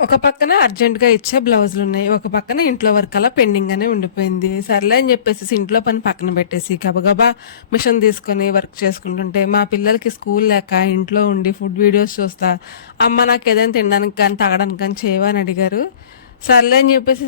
ఒక పక్కన అర్జెంటుగా ఇచ్చే బ్లౌజులు ఉన్నాయి ఒక పక్కన ఇంట్లో వర్క్ అలా పెండింగ్ అనే ఉండిపోయింది. సర్లే అని చెప్పేసి ఇంట్లో పని పక్కన పెట్టేసి గబగబా మిషన్ తీసుకొని వర్క్ చేసుకుంటుంటే మా పిల్లలకి స్కూల్ లేక ఇంట్లో ఉండి ఫుడ్ వీడియోస్ చూస్తా అమ్మ నాకు ఏదైనా తినడానికి కానీ తాగడానికి కానీ చేయవా? అని అడిగారు. సర్లే అని చెప్పేసి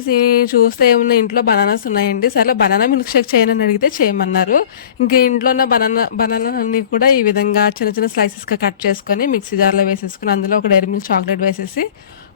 చూస్తే ఏమన్నా ఇంట్లో బనానాస్ ఉన్నాయండి. సర్లే బనానా మిల్క్ షేక్ చేయనని అడిగితే చేయమన్నారు. ఇంకా ఇంట్లో ఉన్న బనానా బనానాలన్నీ కూడా ఈ విధంగా చిన్న చిన్న స్లైసెస్గా కట్ చేసుకొని మిక్సీ జార్లో వేసేసుకుని అందులో ఒక డైరీ మిల్క్ చాక్లెట్ వేసేసి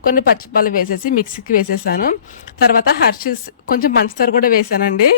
కొన్ని పచ్చిపాలు వేసేసి మిక్సీకి వేసేసాను. తర్వాత హర్షీస్ కొంచెం పంచదార కూడా వేసానండి.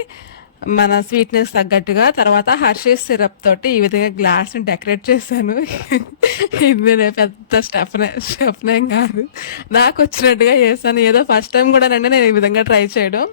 మన స్వీట్నెస్ తగ్గట్టుగా తర్వాత హర్షీస్ సిరప్ తోటి ఈ విధంగా గ్లాస్ని డెకరేట్ చేశాను. ఇది పెద్ద స్టెఫ్ స్టెఫ్నేం కాదు. నాకు వచ్చినట్టుగా చేశాను. ఏదో ఫస్ట్ టైం కూడా నండి నేను ఈ విధంగా ట్రై చేయడం.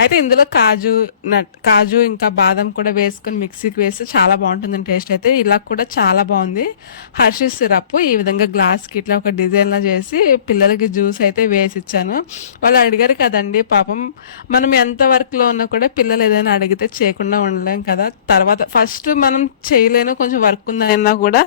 అయితే ఇందులో కాజు నట్ కాజు ఇంకా బాదం కూడా వేసుకొని మిక్సీకి వేస్తే చాలా బాగుంటుంది టేస్ట్ అయితే. ఇలా కూడా చాలా బాగుంది. హర్షీస్ సిరప్ ఈ విధంగా గ్లాస్కి ఇట్లా ఒక డిజైన్లా చేసి పిల్లలకి జ్యూస్ అయితే వేసి ఇచ్చాను. వాళ్ళు అడిగారు కదండి పాపం మనం ఎంత వర్క్లో ఉన్నా కూడా పిల్లలు ఏదైనా అడిగితే చేయకుండా ఉండలేం కదా. తర్వాత ఫస్ట్ మనం చేయలేను కొంచెం వర్క్ ఉందన్నా కూడా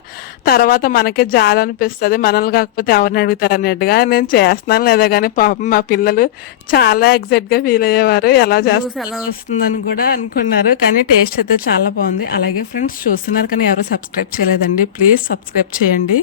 తర్వాత మనకే జాలి అనిపిస్తుంది మనల్ని కాకపోతే ఎవరిని అడుగుతారు అన్నట్టుగా నేను చేస్తున్నాను లేదా కానీ పాపం మా పిల్లలు చాలా ఎగ్జైట్గా ఫీల్ అయ్యేవారు. ఎలా చేస్తే ఎలా వస్తుందని కూడా అనుకున్నారు. కానీ టేస్ట్ అయితే చాలా బాగుంది. అలాగే ఫ్రెండ్స్ చూస్తున్నారు కానీ ఎవరు సబ్స్క్రైబ్ చేయలేదండి. ప్లీజ్ సబ్స్క్రైబ్ చేయండి.